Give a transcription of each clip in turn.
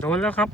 โดนแล้วครับ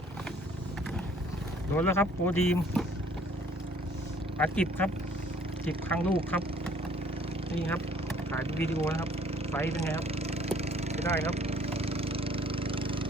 โดนแล้วครับโปรดีมปลาจิบครับจิบข้างลูกครับ นี่ครับถ่ายเป็นวิดีโอนะครับไซส์เป็นไงครับไม่ได้ครับ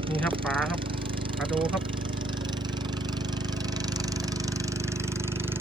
นี่ครับปลาครับปลาโดครับ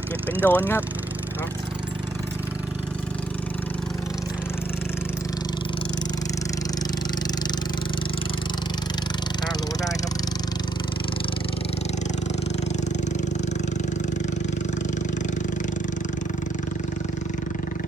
เก็บเป็นโดนครับครับ ห้าโลได้ครับ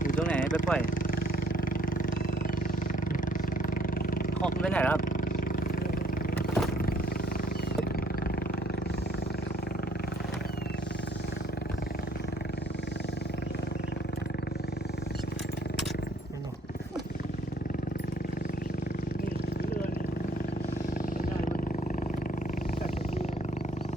อยู่ ตรงไหนไปปล่อยขอกไปไหนแล้วครับ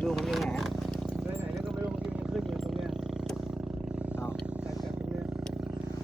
ไหนลูกมันอยู่ไหนอะไหนๆก็ไม่รู้มันขึ้นอยู่ตรงเนี้ยเอาแต่แต่ตรงเนี้ย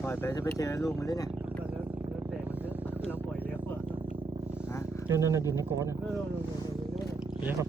ปล่อยไปจะไปเจอลูกมันหรือเนี่ยก็แล้วแล้วแต่มันเถอะเราปล่อยแล้วอะเดินเดินอยู่ในโกนนะเออเราเราเราเราเราเดี๋ยวครับ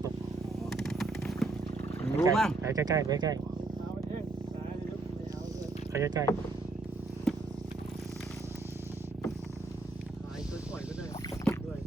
มันรู้มั้งไปใกล้ๆไปใกล้เอาไปแท่งตายลุกไม่เอาเลยๆไปใกล้ หายจนปล่อยก็ได้ด้วย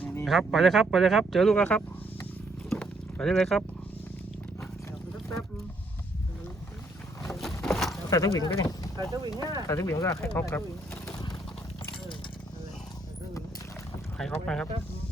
นี่ ๆนะ ครับไปเลยครับไปเลยครับ เจอลูกแล้วครับ ไปได้เลยครับเอาไปสักแป๊บนึงใส่ทุกหวิงก็ได้ใส่เจ้าหวิงอะใส่ทุกหวิงก็ไข่ครอบครับเออนั่นแหละใส่เจ้าหวิงไข่ครอบไปครับแป๊นึง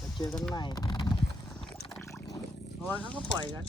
จะเจอกันใหม่เพราะว่าเขาก็ปล่อยกัน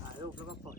ถ่ายรูปแล้วก็ปล่อย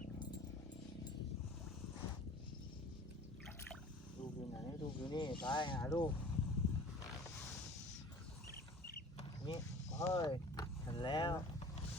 ลูก อยู่ไหนลูกอยู่นี่ไปหาลูก นี่เฮ้ยเห็นแล้ว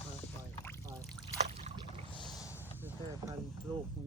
ปล่อยปล่อยปล่อยแค่พันลูกมัน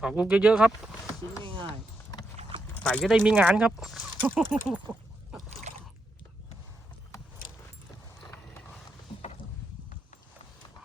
ออกลูกเยอะๆครับชิ้นง่ายไก่จะได้มีงานครับ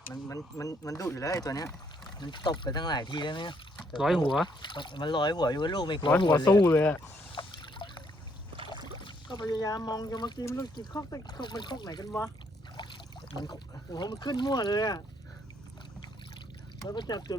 มันมันมันมันดุอยู่แล้วไอ้ตัวเนี้ย มันตบไปตั้งหลายทีแล้วเนี่ยร้อยหัว มันร้อยหัวอยู่ว่าลูกไม่คร้อยหัวสู้เลยอะๆก็พยายามมองจนเมื่อกี้ไม่รู้กี่คอกแต่คอกมันคอกไหนกันวะมันโอ้โหมันขึ้นมั่วเลยอะแล้วก็จับจุด